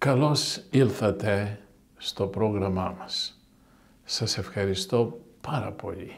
Καλώς ήλθατε στο πρόγραμμά μας. Σας ευχαριστώ πάρα πολύ.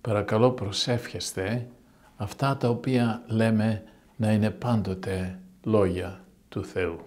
Παρακαλώ προσεύχεστε αυτά τα οποία λέμε να είναι πάντοτε λόγια του Θεού.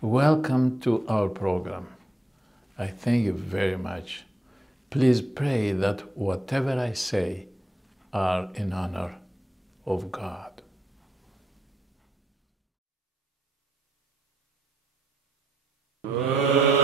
Welcome to our program. I thank you very much. Please pray that whatever I say are in honor of God. Uh...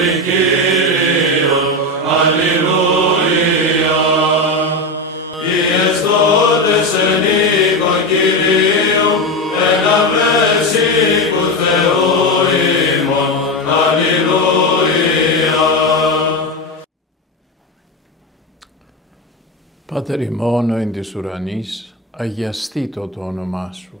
Πάτερ ημών εν της ουρανής, αγιαστήτω το όνομά Σου.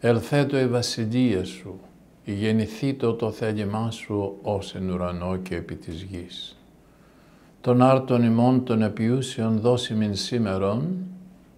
Ελθέτω η βασιλεία Σου, γεννηθήτω το θέλημά Σου ως εν ουρανό και επί της γης. Τον άρτον ημών των επιούσιων δώσιμην σήμερον,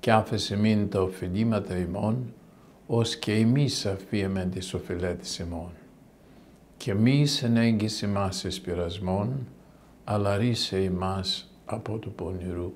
και άφεση μην τα οφειλήματα ημών, ως και εμείς αφίεμεν τις οφειλέτης ημών. Και μης εν έγκυση μας εις πειρασμών, αλλά ρίσε ημάς από του πονηρού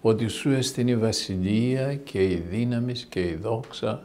ότι σου εστιν η βασιλεία και η δύναμη και η δόξα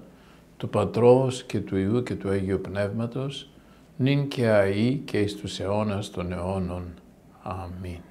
του Πατρός και του Υιού και του Αγίου Πνεύματος, νυν και αΐ και εις τους αιώνας των αιώνων. Αμήν.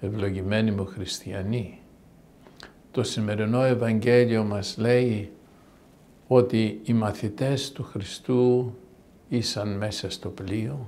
Ευλογημένοι μου χριστιανοί, το σημερινό Ευαγγέλιο μας λέει ότι οι μαθητές του Χριστού ήσαν μέσα στο πλοίο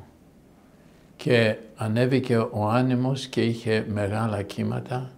και ανέβηκε ο άνεμος και είχε μεγάλα κύματα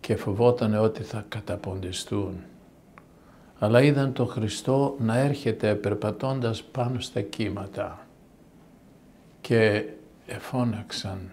και φοβόταν ότι θα καταποντιστούν. Αλλά είδαν τον Χριστό να έρχεται περπατώντας πάνω στα κύματα και εφώναξαν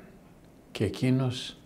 και εκείνος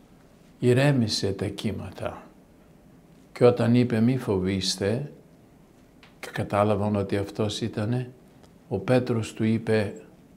ηρέμησε τα κύματα. Και όταν είπε μη φοβήστε και κατάλαβαν ότι αυτός ήτανε, ο Πέτρος του είπε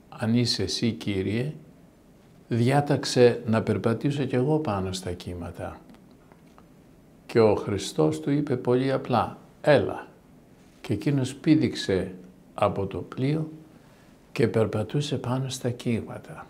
αν είσαι εσύ Κύριε διάταξε να περπατήσω κι εγώ πάνω στα κύματα. Και ο Χριστός του είπε πολύ απλά, έλα. Και εκείνος πήδηξε από το πλοίο και περπατούσε πάνω στα κύματα.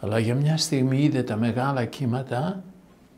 Αλλά για μια στιγμή είδε τα μεγάλα κύματα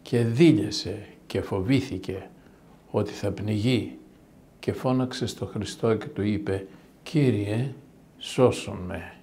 και δίλιασε και φοβήθηκε ότι θα πνιγεί και φώναξε στο Χριστό και του είπε «Κύριε, σώσον με».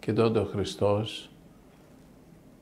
Και τότε ο Χριστός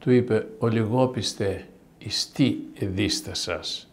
του είπε «Ο λιγόπιστε εις τι εδίστασας»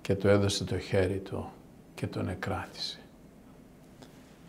και του έδωσε το χέρι του και τον εκράτησε.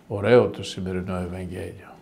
Ωραίο το σημερινό Ευαγγέλιο.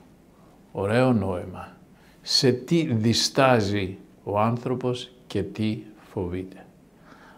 Ωραίο νόημα. Σε τι διστάζει ο άνθρωπος και τι φοβείται.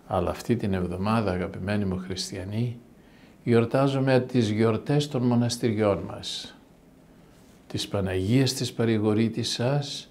Αλλά αυτή την εβδομάδα, αγαπημένοι μου χριστιανοί, γιορτάζουμε τις γιορτές των μοναστηριών μας. Της Παναγίας της Παρηγορήτησας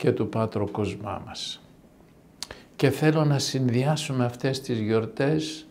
και του Πάτρο Κοσμά μας. Και θέλω να συνδυάσουμε αυτές τις γιορτές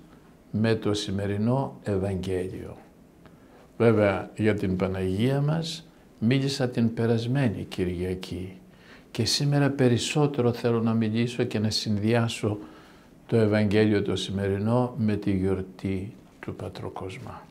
με το σημερινό Ευαγγέλιο. Βέβαια για την Παναγία μας μίλησα την περασμένη Κυριακή και σήμερα περισσότερο θέλω να μιλήσω και να συνδυάσω το Ευαγγέλιο το σημερινό με τη γιορτή του Πατροκοσμά.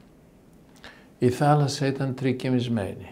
Η θάλασσα ήταν τρικεμισμένη.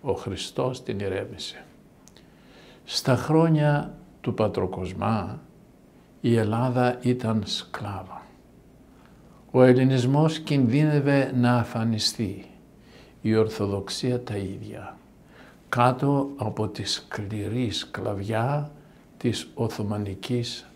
Ο Χριστός την ηρέμησε. Στα χρόνια του Πατροκοσμά η Ελλάδα ήταν σκλάβα. Ο ελληνισμός κινδύνευε να αφανιστεί. Η Ορθοδοξία τα ίδια. Κάτω από τη σκληρή σκλαβιά της Οθωμανικής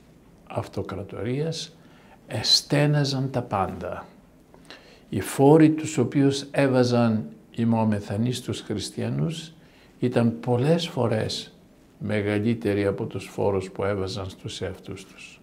Αυτοκρατορίας εστέναζαν τα πάντα. Οι φόροι τους οποίους έβαζαν οι μομεθανοί στους χριστιανούς ήταν πολλές φορές μεγαλύτεροι από τους φόρους που έβαζαν στους εαυτούς τους.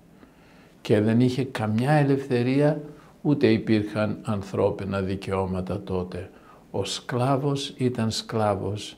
Και δεν είχε καμιά ελευθερία, ούτε υπήρχαν ανθρώπινα δικαιώματα τότε. Ο σκλάβος ήταν σκλάβος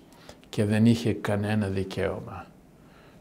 και δεν είχε κανένα δικαίωμα.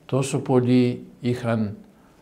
Τόσο πολύ είχαν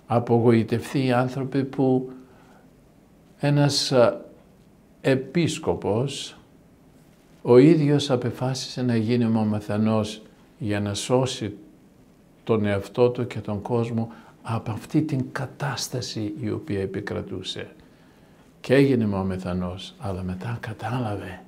απογοητευτεί οι άνθρωποι που ένας επίσκοπος Ο ίδιος απεφάσισε να γίνει μομεθανός για να σώσει τον εαυτό του και τον κόσμο από αυτή την κατάσταση η οποία επικρατούσε. Και έγινε μομεθανός, αλλά μετά κατάλαβε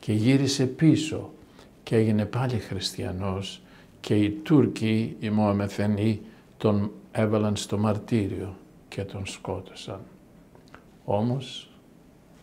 και γύρισε πίσω και έγινε πάλι χριστιανός και οι Τούρκοι, οι Μωαμεθενοί, τον έβαλαν στο μαρτύριο και τον σκότωσαν. Όμως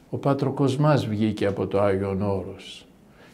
ο Πατροκοσμάς βγήκε από το Άγιον Όρος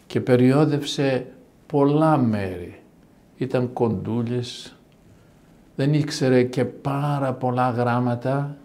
και περιόδευσε πολλά μέρη. Ήταν κοντούλης, δεν ήξερε και πάρα πολλά γράμματα,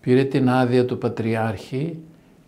πήρε την άδεια του Πατριάρχη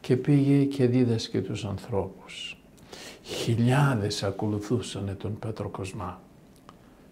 και πήγε και δίδασκε τους ανθρώπους. Χιλιάδες ακολουθούσαν τον Πατροκοσμά.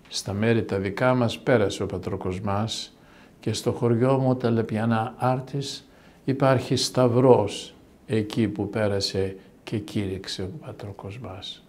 Στα μέρη τα δικά μας πέρασε ο Πατροκοσμάς και στο χωριό μου τα Λεπιανά Άρτης υπάρχει σταυρός εκεί που πέρασε και κήρυξε ο Πατροκοσμάς.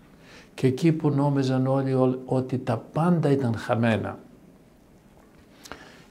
Και εκεί που νόμιζαν όλοι ότι τα πάντα ήταν χαμένα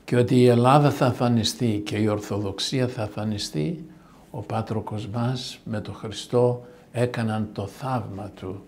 και ότι η Ελλάδα θα αφανιστεί και η Ορθοδοξία θα αφανιστεί, ο Πάτροκος μας με τον Χριστό έκαναν το θαύμα του,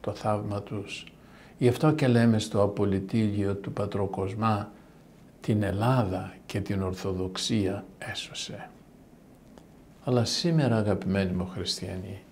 το θαύμα τους. Γι' αυτό και λέμε στο απολυτήριο του Πατροκοσμά την Ελλάδα και την Ορθοδοξία έσωσε. Αλλά σήμερα αγαπημένοι μου χριστιανοί,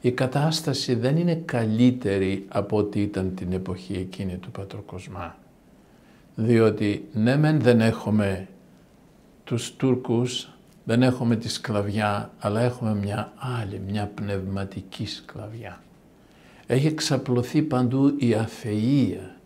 η κατάσταση δεν είναι καλύτερη από ό,τι ήταν την εποχή εκείνη του Πατροκοσμά. Διότι ναι μεν δεν έχουμε τους Τούρκους, δεν έχουμε τη σκλαβιά, αλλά έχουμε μια άλλη, μια πνευματική σκλαβιά. Έχει εξαπλωθεί παντού η αθεία,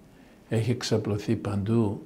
έχει εξαπλωθεί παντού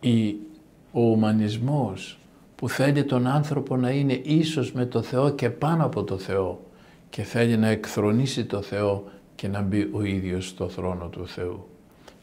η, ο ουμανισμός που θέλει τον άνθρωπο να είναι ίσος με το Θεό και πάνω από το Θεό και θέλει να εκθρονήσει το Θεό και να μπει ο ίδιος στο θρόνο του Θεού.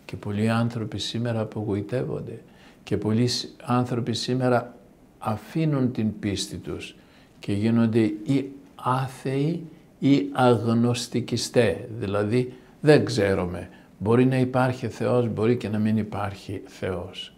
Και πολλοί άνθρωποι σήμερα απογοητεύονται και πολλοί άνθρωποι σήμερα αφήνουν την πίστη τους και γίνονται ή άθεοι ή αγνωστικιστέ, δηλαδή δεν ξέρουμε. Μπορεί να υπάρχει Θεός, μπορεί και να μην υπάρχει Θεός.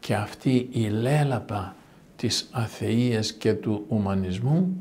Και αυτή η λέλαπα της αθείας και του ουμανισμού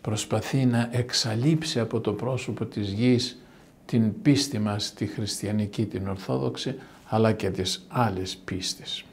προσπαθεί να εξαλείψει από το πρόσωπο της γης την πίστη μας, τη χριστιανική, την ορθόδοξη, αλλά και τις άλλες πίστες.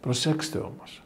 Προσέξτε όμως,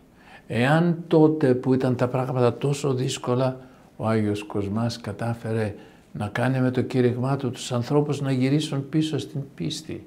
εάν τότε που ήταν τα πράγματα τόσο δύσκολα, ο Άγιος Κοσμάς κατάφερε να κάνει με το κήρυγμά του τους ανθρώπους να γυρίσουν πίσω στην πίστη.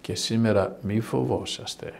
Και σήμερα μη φοβόσαστε,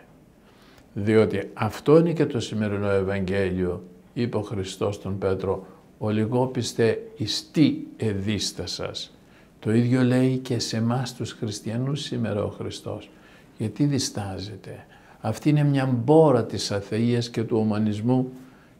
διότι αυτό είναι και το σημερινό Ευαγγέλιο, είπε ο Χριστός τον Πέτρο, ο λιγόπιστε εις τι εδίστασας. Το ίδιο λέει και σε εμάς τους χριστιανούς σήμερα ο Χριστός. Γιατί διστάζετε. Αυτή είναι μια μπόρα της αθείας και του ομανισμού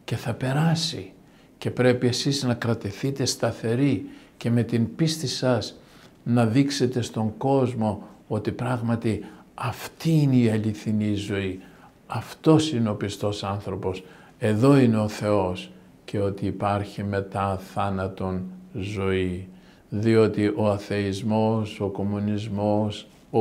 και θα περάσει. Και πρέπει εσείς να κρατηθείτε σταθεροί και με την πίστη σας να δείξετε στον κόσμο ότι πράγματι αυτή είναι η αληθινή ζωή. Αυτός είναι ο πιστός άνθρωπος. Εδώ είναι ο Θεός και ότι υπάρχει μετά θάνατον ζωή διότι ο αθεισμός, ο κομμουνισμός, ο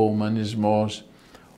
ουμανισμός,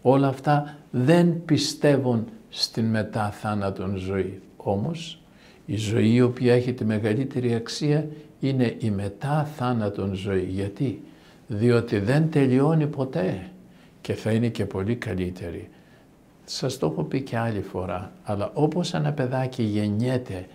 όλα αυτά δεν πιστεύουν στην μετά θάνατον ζωή. Όμως η ζωή η οποία έχει τη μεγαλύτερη αξία είναι η μετά θάνατον ζωή. Γιατί; Διότι δεν τελειώνει ποτέ και θα είναι και πολύ καλύτερη. Σας το έχω πει και άλλη φορά, αλλά όπως ένα παιδάκι γεννιέται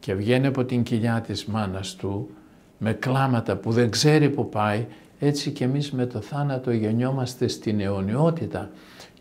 και βγαίνει από την κοιλιά της μάνας του, με κλάματα που δεν ξέρει που πάει, έτσι και εμείς με το θάνατο γεννιόμαστε στην αιωνιότητα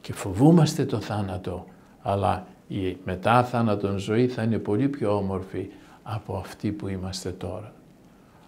και φοβούμαστε το θάνατο, αλλά η μετά θάνατον ζωή θα είναι πολύ πιο όμορφη από αυτή που είμαστε τώρα.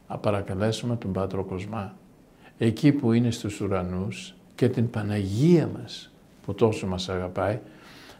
Α παρακαλέσουμε τον Πάτρο Κοσμά, εκεί που είναι στους ουρανούς και την Παναγία μας που τόσο μας αγαπάει,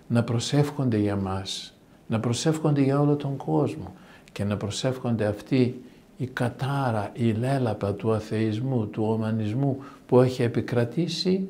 να προσεύχονται για μας, να προσεύχονται για όλο τον κόσμο και να προσεύχονται αυτοί η κατάρα, η λέλαπα του αθεισμού, του ομανισμού που έχει επικρατήσει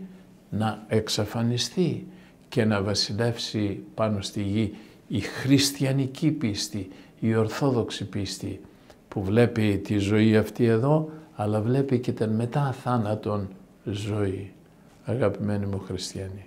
να εξαφανιστεί και να βασιλεύσει πάνω στη γη η χριστιανική πίστη, η ορθόδοξη πίστη που βλέπει τη ζωή αυτή εδώ αλλά βλέπει και την μετά θάνατον ζωή. Αγαπημένοι μου χριστιανοί,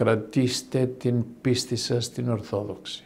κρατήστε την πίστη σας στην Ορθόδοξη.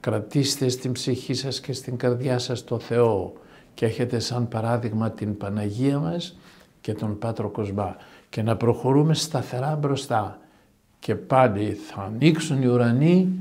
Κρατήστε στην ψυχή σας και στην καρδιά σας το Θεό και έχετε σαν παράδειγμα την Παναγία μας και τον Πάτρο Κοσμά και να προχωρούμε σταθερά μπροστά. Και πάλι θα ανοίξουν οι ουρανοί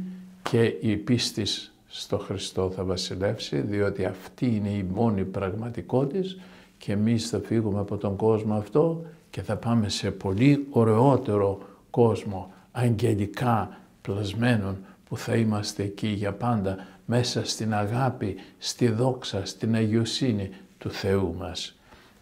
και η πίστης στο Χριστό θα βασιλεύσει διότι αυτή είναι η μόνη πραγματικότητα και εμείς θα φύγουμε από τον κόσμο αυτό και θα πάμε σε πολύ ωραιότερο κόσμο αγγελικά πλασμένων που θα είμαστε εκεί για πάντα μέσα στην αγάπη, στη δόξα, στην αγιοσύνη του Θεού μας.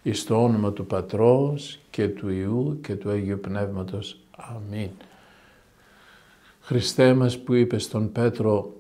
Εις το όνομα του Πατρός και του Ιού και του Αγίου Πνεύματος. Αμήν. Χριστέ μας που είπε στον Πέτρο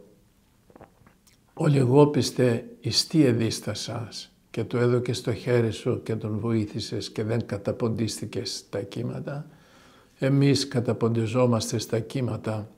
«Όλοι εγώ πιστε εις τι εδίστασας και το έδωκες στο χέρι σου και τον βοήθησες και δεν καταποντίστηκες στα κύματα». Εμείς καταποντιζόμαστε στα κύματα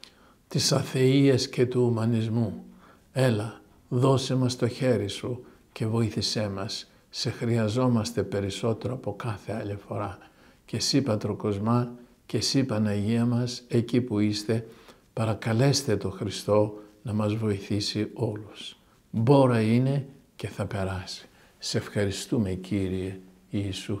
της αθείας και του ουμανισμού. Έλα, δώσε μας το χέρι σου και βοήθησέ μας. Σε χρειαζόμαστε περισσότερο από κάθε άλλη φορά. Και εσύ Πατροκοσμά και εσύ Παναγία μας, εκεί που είστε, παρακαλέστε το Χριστό να μας βοηθήσει όλους. Μπόρα είναι και θα περάσει. Σε ευχαριστούμε Κύριε Ιησού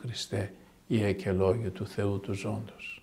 Χριστέ, η και του Θεού του Ζώντος.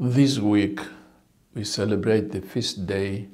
This week we celebrate the feast day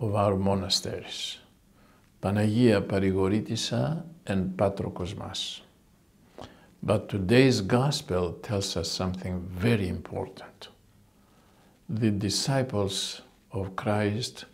of our monasteries, Panagia Parigorítissa and Patrokosmas. But today's gospel tells us something very important. The disciples of Christ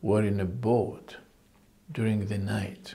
were in a boat during the night,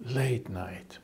late night,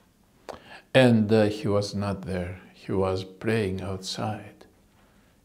and uh, he was not there. He was praying outside.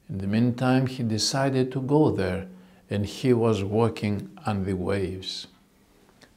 In the meantime, he decided to go there and he was walking on the waves.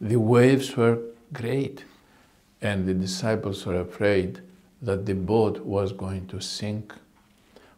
The waves were great and the disciples were afraid that the boat was going to sink.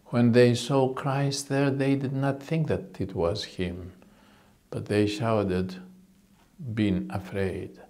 When they saw Christ there, they did not think that it was him, but they shouted, being afraid.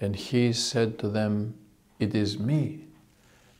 And he said to them, It is me.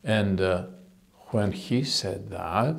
And uh, when he said that,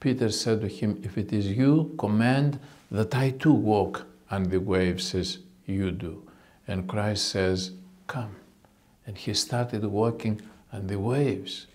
Peter said to him, If it is you, command that I too walk on the waves as you do. And Christ says, Come. And he started walking on the waves.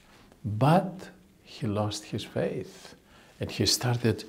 But he lost his faith and he started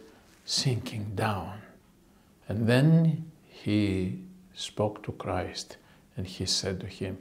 sinking down. And then he spoke to Christ and he said to him,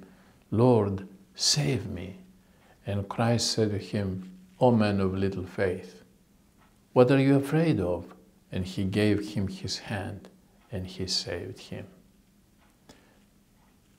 Lord, save me. And Christ said to him, O man of little faith, what are you afraid of? And he gave him his hand and he saved him.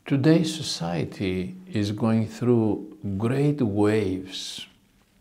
Today's society is going through great waves,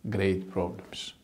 great problems.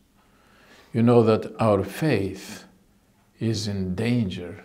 You know that our faith is in danger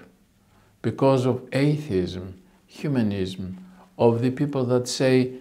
because of atheism, humanism, of the people that say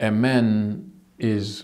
a man is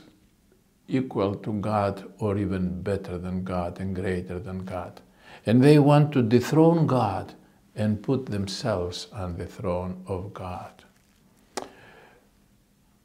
equal to God or even better than God and greater than God. And they want to dethrone God and put themselves on the throne of God.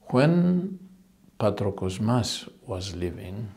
When Patrokosmas was living,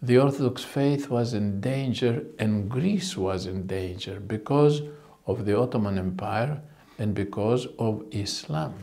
the Orthodox faith was in danger and Greece was in danger because of the Ottoman Empire and because of Islam.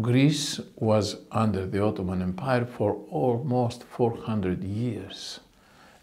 Greece was under the Ottoman Empire for almost 400 years,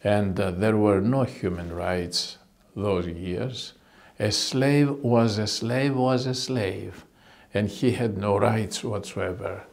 and uh, there were no human rights those years. A slave was a slave was a slave, and he had no rights whatsoever.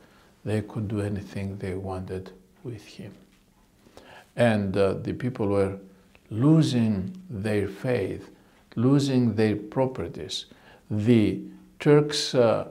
They could do anything they wanted with him. and uh, the people were losing their faith, losing their properties. The Turks uh,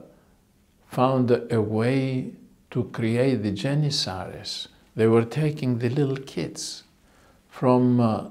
found a way to create the Janissaries. They were taking the little kids from uh,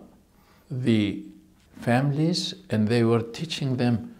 the families and they were teaching them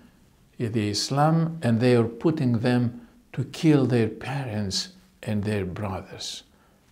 the Islam and they were putting them to kill their parents and their brothers.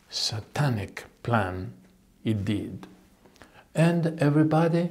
Satanic plan it did. And everybody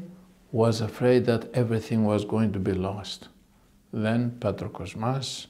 was afraid that everything was going to be lost. Then Patrokosmas,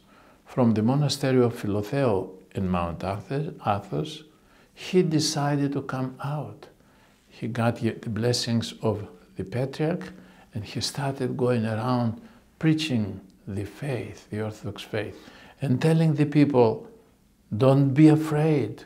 from the monastery of Philotheo in Mount Athos, he decided to come out. He got the blessings of the patriarch and he started going around preaching the faith, the Orthodox faith, and telling the people, don't be afraid.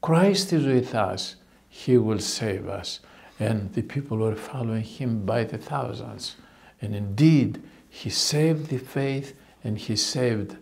Christ is with us. He will save us. And the people were following him by the thousands. And indeed, he saved the faith and he saved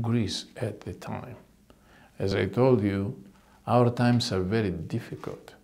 Greece at the time. As I told you, our times are very difficult.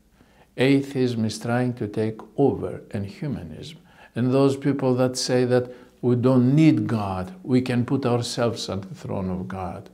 Atheism is trying to take over and humanism. And those people that say that we don't need God, we can put ourselves on the throne of God.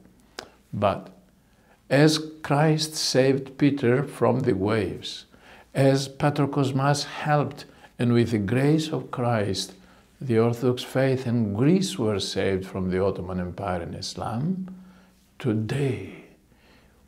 But as Christ saved Peter from the waves, as Patrokosmas helped, and with the grace of Christ, the Orthodox faith and Greece were saved from the Ottoman Empire and Islam, today,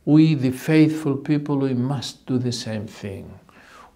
we, the faithful people, we must do the same thing.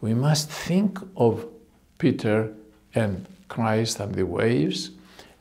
We must think of Peter and Christ and the waves,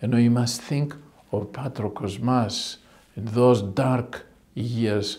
and we must think of Patrokosmas in those dark years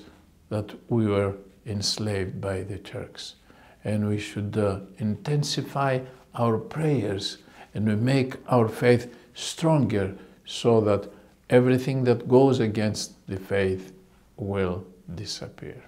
that we were enslaved by the Turks. And we should uh, intensify our prayers and we make our faith stronger so that everything that goes against the faith will disappear.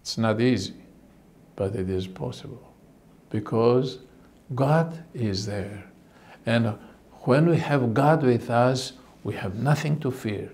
It's not easy, but it is possible because God is there. And when we have God with us, we have nothing to fear.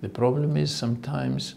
The problem is sometimes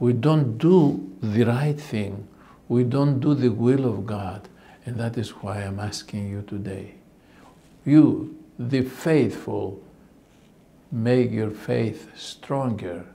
we don't do the right thing. We don't do the will of God. And that is why I'm asking you today. You, the faithful, make your faith stronger.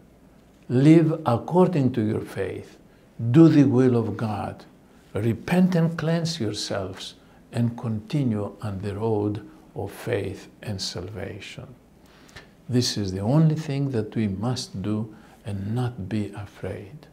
Live according to your faith. Do the will of God. Repent and cleanse yourselves and continue on the road of faith and salvation. This is the only thing that we must do and not be afraid.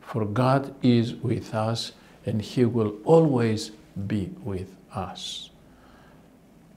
For God is with us and He will always be with us.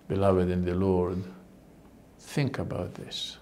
Beloved in the Lord, think about this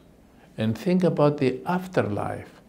and think about the afterlife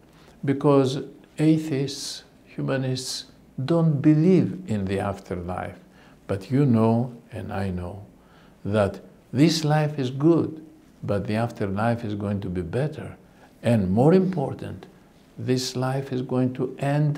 because atheists, humanists don't believe in the afterlife. But you know, and I know, that this life is good, but the afterlife is going to be better. And more important, this life is going to end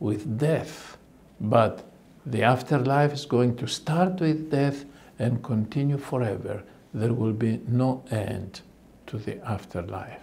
with death. But the afterlife is going to start with death and continue forever. There will be no end to the afterlife.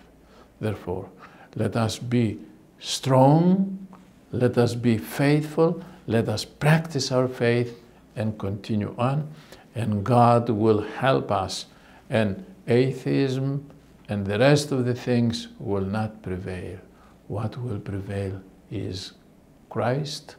Therefore, let us be strong, let us be faithful, let us practice our faith and continue on, and God will help us, and atheism and the rest of the things will not prevail. What will prevail is Christ,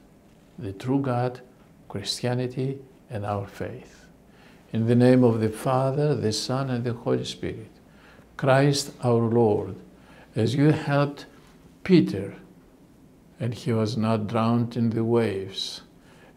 the true God, Christianity, and our faith. In the name of the Father, the Son, and the Holy Spirit, Christ our Lord, as you helped Peter, and he was not drowned in the waves,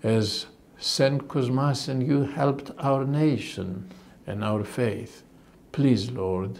as Saint Cosmas and you helped our nation and our faith. Please, Lord,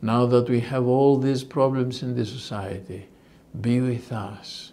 now that we have all these problems in the society, be with us.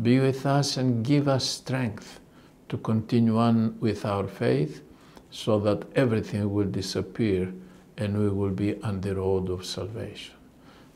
Be with us and give us strength to continue on with our faith so that everything will disappear and we will be on the road of salvation.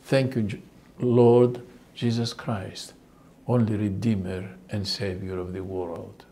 Thank you, Lord Jesus Christ, only Redeemer and Savior of the world.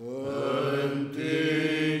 Until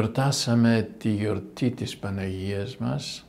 γιορτάσαμε τη γιορτή της Παναγίας μας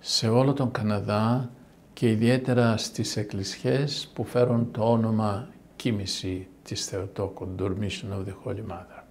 σε όλο τον Καναδά και ιδιαίτερα στις εκκλησιές που φέρουν το όνομα κοίμηση της Θεοτόκου, Dormition of the Holy Mother.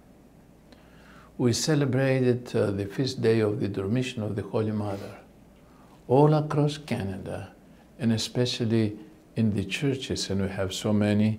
We celebrated uh, the feast day of the Dormition of the Holy Mother all across Canada and especially in the churches and we have so many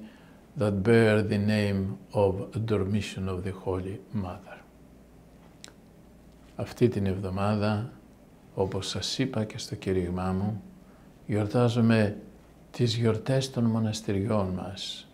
that bear the name of Dormition of the Holy Mother. Αυτή την εβδομάδα, όπως σας είπα και στο κηρύγμά μου, γιορτάζουμε τις γιορτές των μοναστηριών μας,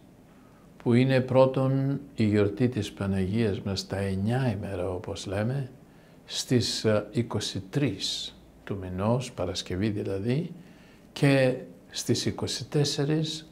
που είναι πρώτον η γιορτή της Παναγίας μας τα 9 ημέρα όπως λέμε, στις 23 του μηνός, Παρασκευή δηλαδή, και στις 24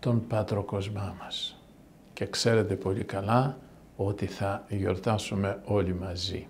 τον Πατροκοσμά μας. Και ξέρετε πολύ καλά ότι θα γιορτάσουμε όλοι μαζί.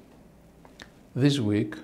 This week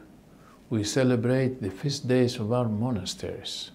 we celebrate the feast days of our monasteries.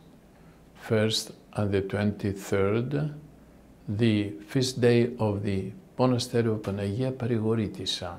First, on the 23rd, the feast day of the monastery of Panagia Parigorítissa,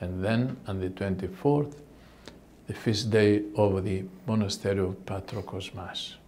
and then on the 24th, the feast day of the monastery of Patrokosmas.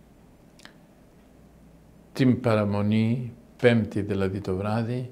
Την παραμονή, πέμπτη δηλαδή το βράδυ,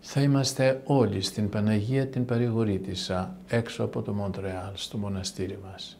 θα είμαστε όλοι στην Παναγία την Παρηγορήτησα, έξω από το Μοντρεάλ, στο μοναστήρι μας.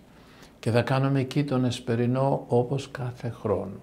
Και θα κάνουμε εκεί τον Εσπερινό όπως κάθε χρόνο.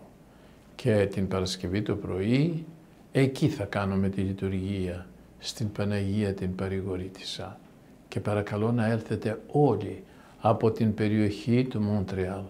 Και την Παρασκευή το πρωί, εκεί θα κάνουμε τη λειτουργία, στην Παναγία την Παρηγορήτησα. Και παρακαλώ να έλθετε όλοι από την περιοχή του Μοντρεάλ,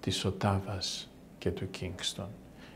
της Οτάβας και του Κίνγκστον,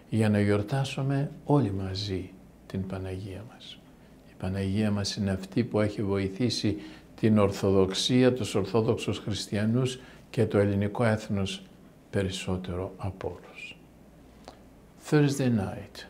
για να γιορτάσουμε όλοι μαζί την Παναγία μας. Παναγία μας είναι αυτή που έχει βοηθήσει την Ορθοδοξία, τους Ορθόδοξους Χριστιανούς και το ελληνικό έθνος περισσότερο από όλους. Thursday night,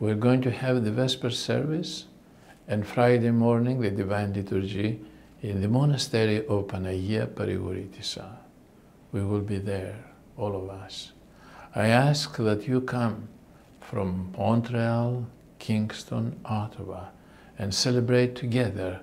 we're going to have the Vesper service and Friday morning the Divine Liturgy in the monastery of Panagia Parigorítissa. We will be there, all of us. I ask that you come from Montreal, Kingston, Ottawa, and celebrate together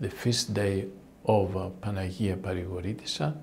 the feast day of uh, Panagia Parigorítissa,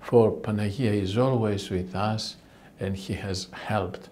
for Panagia is always with us and he has helped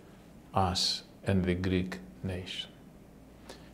us and the Greek nation.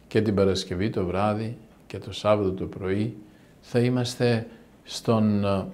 Και την Παρασκευή το βράδυ και το Σάββατο το πρωί θα είμαστε στον uh,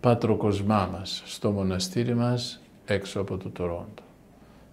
Πατροκοσμά μας, στο μοναστήρι μας έξω από το Τορόντο.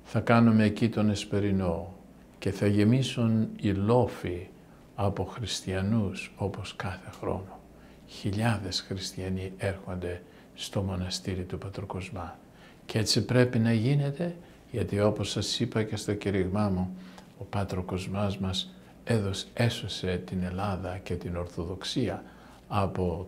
Θα κάνουμε εκεί τον Εσπερινό και θα γεμίσουν οι λόφοι από χριστιανούς όπως κάθε χρόνο. Χιλιάδες χριστιανοί έρχονται στο μοναστήρι του Πατροκοσμά. Και έτσι πρέπει να γίνεται, γιατί όπως σας είπα και στο κηρυγμά μου, ο Πατροκοσμάς μας έδωσε, έσωσε την Ελλάδα και την Ορθοδοξία από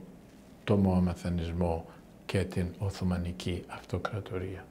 το Μωαμαθανισμό και την Οθωμανική Αυτοκρατορία.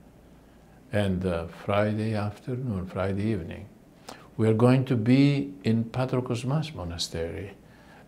And uh, Friday afternoon, Friday evening, we are going to be in Patrokosmas Monastery,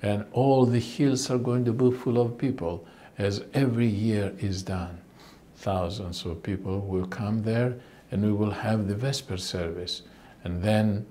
and all the hills are going to be full of people, as every year is done. Thousands of people will come there, and we will have the Vesper service. And then,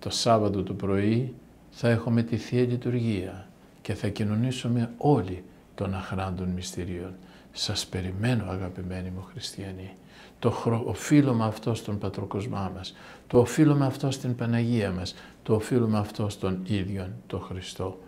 το Σάββατο το πρωί, θα έχουμε τη Θεία Λειτουργία και θα κοινωνήσουμε όλοι των αχράντων μυστηρίων. Σας περιμένω αγαπημένοι μου χριστιανοί Το οφείλουμε αυτό στον Πατροκοσμά μας, το οφείλουμε αυτό στην Παναγία μας, το οφείλουμε αυτό στον ίδιο τον Χριστό.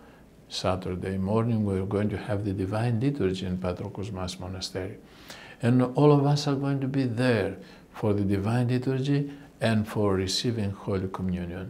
Saturday morning we're going to have the divine liturgy in Patrokosmas Monastery. And all of us are going to be there for the divine liturgy and for receiving Holy Communion.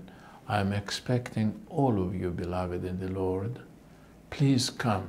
I'm expecting all of you, beloved in the Lord. Please come.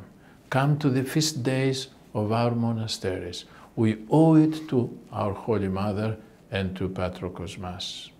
Come to the feast days of our monasteries. We owe it to our Holy Mother and to Patrokosmas.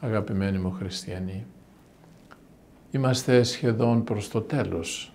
Αγαπημένοι μου χριστιανοί, είμαστε σχεδόν προς το τέλος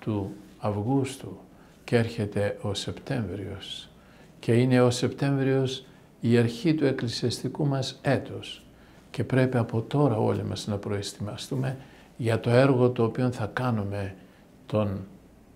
του Αυγούστου και έρχεται ο Σεπτέμβριος. Και είναι ο Σεπτέμβριος η αρχή του εκκλησιαστικού μας έτος και πρέπει από τώρα όλοι μας να προετοιμαστούμε για το έργο το οποίο θα κάνουμε τον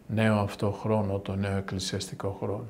νέο αυτό χρόνο, τον νέο εκκλησιαστικό χρόνο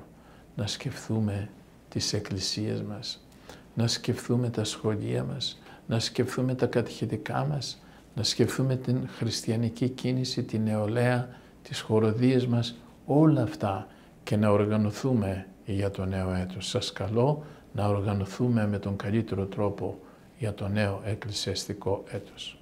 να σκεφτούμε τις εκκλησίες μας, να σκεφτούμε τα σχολεία μας, να σκεφτούμε τα κατηχητικά μας, να σκεφτούμε την χριστιανική κίνηση, την νεολαία, τις χοροδίες μας, όλα αυτά και να οργανωθούμε για το νέο έτος. Σας καλώ να οργανωθούμε με τον καλύτερο τρόπο για το νέο εκκλησιαστικό έτος.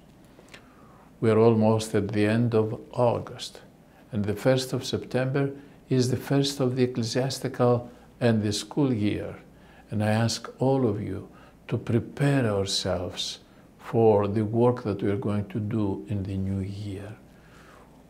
We are almost at the end of August and the 1st of September is the first of the ecclesiastical and the school year. And I ask all of you to prepare ourselves for the work that we are going to do in the new year.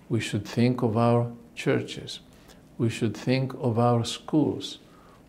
We should think of our churches. We should think of our schools.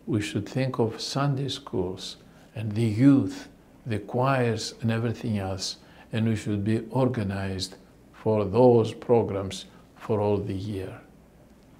We should think of Sunday schools and the youth, the choirs and everything else. And we should be organized for those programs for all the year.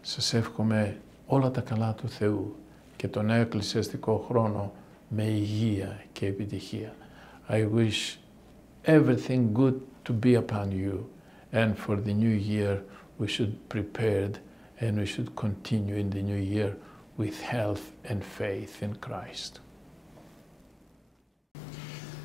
Σας εύχομαι όλα τα καλά του Θεού και τον νέο εκκλησιαστικό χρόνο με υγεία και επιτυχία. I wish everything good to be upon you and for the new year we should prepared and we should continue in the new year with health and faith in Christ.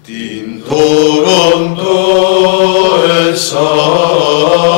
Την τόρον το εσάν,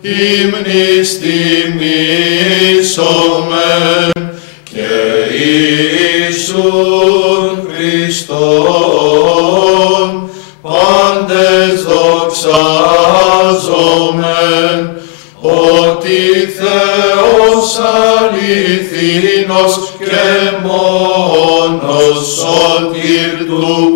ύμνης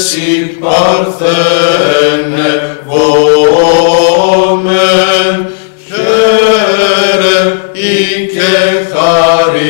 Ημείς δε συμπαρθένε βόμεν, χαίρε ή και χαριτωμένοι.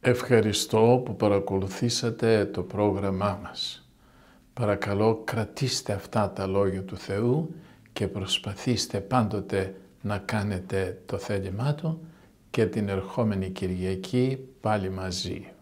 Ευχαριστώ που παρακολουθήσατε το πρόγραμμά μας. Παρακαλώ κρατήστε αυτά τα λόγια του Θεού και προσπαθήστε πάντοτε να κάνετε το θέλημά Του και την ερχόμενη Κυριακή πάλι μαζί.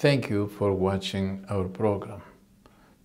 Thank you for watching our program.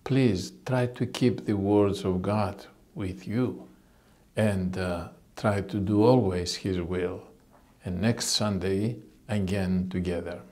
Please try to keep the words of God with you and uh, try to do always His will. And next Sunday, again together.